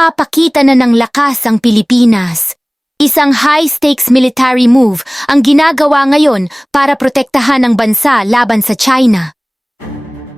Nagpapakita na ng lakas ang Pilipinas. Isang high-stakes military move ang ginagawa ngayon para protektahan ang bansa laban sa China.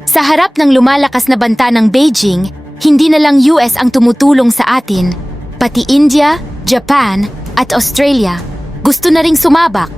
Sa harap ng lumalakas na banta ng Beijing, hindi na lang US ang tumutulong sa atin, pati India, Japan at Australia gusto na ring sumabak.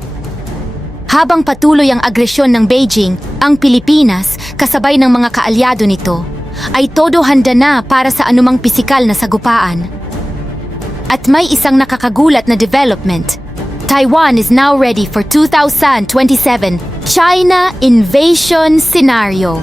Habang patuloy ang agresyon ng Beijing, ang Pilipinas, kasabay ng mga kaalyado nito, ay todo handa na para sa anumang pisikal na sagupaan. At may isang nakakagulat na development. Taiwan is now ready for 2027 China Invasion Scenario.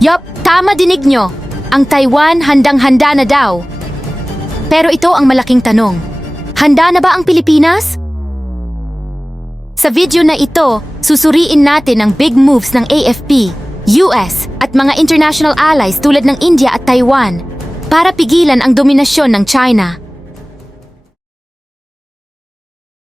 Yup, tama dinig nyo. Ang Taiwan handang-handa na daw. Pero ito ang malaking tanong. Handa na ba ang Pilipinas? Sa video na ito, susuriin natin ang big moves ng AFP, US at mga international allies tulad ng India at Taiwan para pigilan ang dominasyon ng China.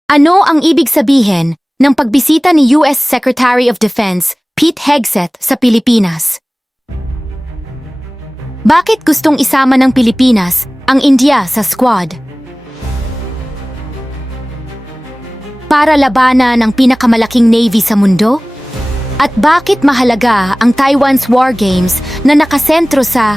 Ano ang ibig sabihin ng pagbisita ni US Secretary of Defense Pete Hegseth sa Pilipinas? Bakit gustong isama ng Pilipinas ang India sa squad? Para labanan ang pinakamalaking navy sa mundo? At bakit mahalaga ang Taiwan's War Games na nakasentro sa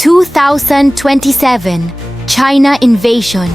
2027 China Invasion?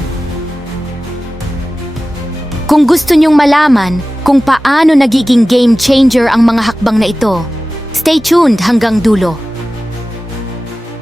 Kung gusto nyong malaman kung paano nagiging game changer ang mga hakbang na ito, stay tuned hanggang dulo.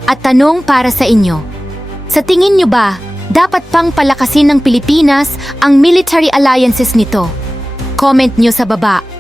At tanong para sa inyo, sa tingin nyo ba dapat pang palakasin ng Pilipinas ang military alliances nito? Comment nyo sa baba.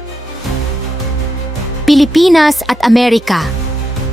Pilipinas at Amerika.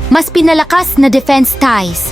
Mas pinalakas na defense ties.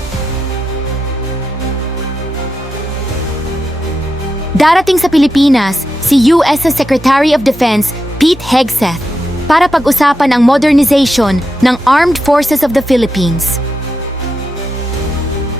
Darating sa Pilipinas si US Secretary of Defense Pete Hegseth para pag-usapan ang modernization ng Armed Forces of the Philippines.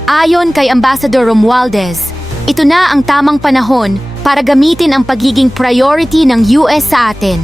Ayon kay Ambassador Romualdez, ito na ang tamang panahon para gamitin ang pagiging priority ng US sa atin.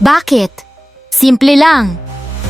Bakit? Simple lang.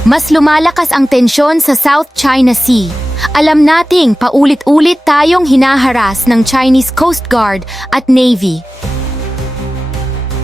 Mas lumalakas ang tensyon sa South China Sea. Alam nating paulit-ulit tayong hinaharas ng Chinese Coast Guard at Navy.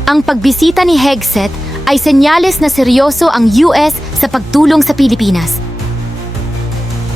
Ang pagbisita ni Hegseth ay senyales na seryoso ang US sa pagtulong sa Pilipinas.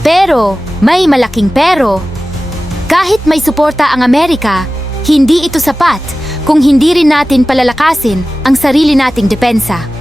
Pero, may malaking pero. Kahit may suporta ang Amerika, hindi ito sapat kung hindi rin natin palalakasin ang sarili nating depensa.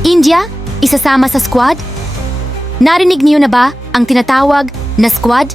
India, isasama sa squad? Narinig niyo na ba ang tinatawag na squad?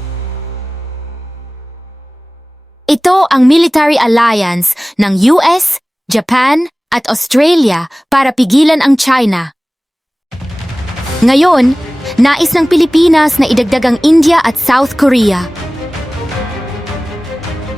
Ito ang military alliance ng US, Japan at Australia para pigilan ang China. Ngayon, nais ng Pilipinas na idagdag ang India at South Korea.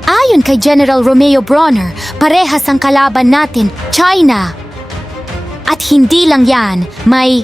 Ayon kay General Romeo Bronner, parehas ang kalaban natin, China. At hindi lang yan, may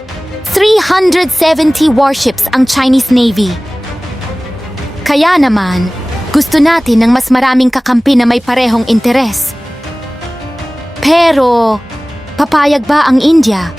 370 warships ang Chinese Navy. Kaya naman, gusto natin ng mas maraming kakampi na may parehong interes. Pero, papayag ba ang India?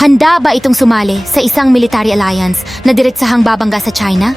Handa ba itong sumali sa isang military alliance na diretsahang babangga sa China?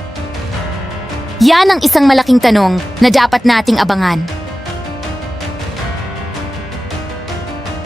Yan ang isang malaking tanong na dapat nating abangan.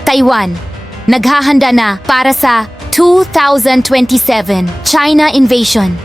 Taiwan, naghahanda na para sa 2027 China Invasion.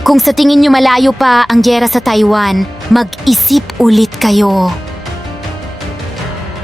Kung sa tingin nyo malayo pa ang gera sa Taiwan, mag-isip ulit kayo.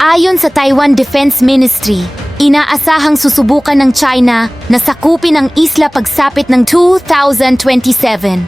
Ayon sa Taiwan Defense Ministry, inaasahang susubukan ng China na sakupin ang isla pagsapit ng 2027.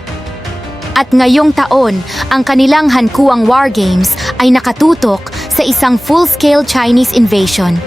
At ngayong taon, ang kanilang hankuang war games ay nakatutok sa isang full-scale Chinese invasion.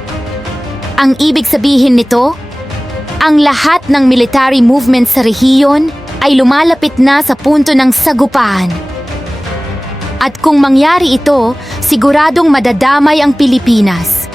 Ang ibig sabihin nito, ang lahat ng military movement sa rehiyon ay lumalapit na sa punto ng sagupaan. At kung mangyari ito, siguradong madadamay ang Pilipinas.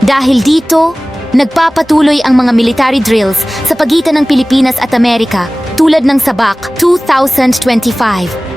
Dahil dito, nagpapatuloy ang mga military drills sa pagitan ng Pilipinas at Amerika tulad ng Sabak 2025.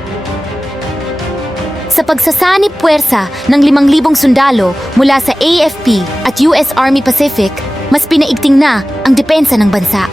Sa pagsasanib puwersa ng 5,000 sundalo mula sa AFP at US Army Pacific, mas pinaigting na ang depensa ng bansa.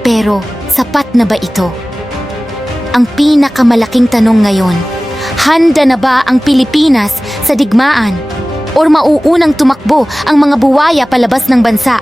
Pero sapat na ba ito? Ang pinakamalaking tanong ngayon, handa na ba ang Pilipinas sa digmaan? Or mauunang tumakbo ang mga buwaya palabas ng bansa?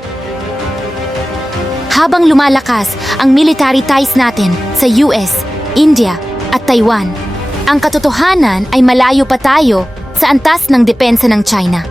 Habang lumalakas ang military ties natin sa US, India at Taiwan, ang katotohanan ay malayo pa tayo sa antas ng depensa ng China.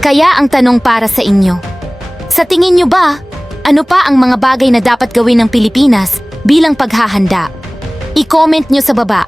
Kaya ang tanong para sa inyo, sa tingin nyo ba, ano pa ang mga bagay na dapat gawin ng Pilipinas bilang paghahanda? I-comment nyo sa baba.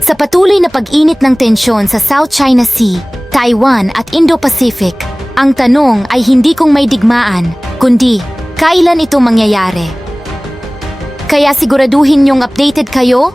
Sa patuloy na pag-init ng tensyon sa South China Sea, Taiwan at Indo-Pacific, ang tanong ay hindi kung may digmaan, kundi kailan ito mangyayari. Kaya siguraduhin niyong updated kayo,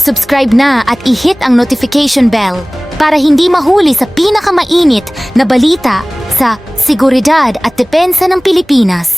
subscribe na at i-hit ang notification bell para hindi mahuli sa pinakamainit na balita sa seguridad at depensa ng Pilipinas.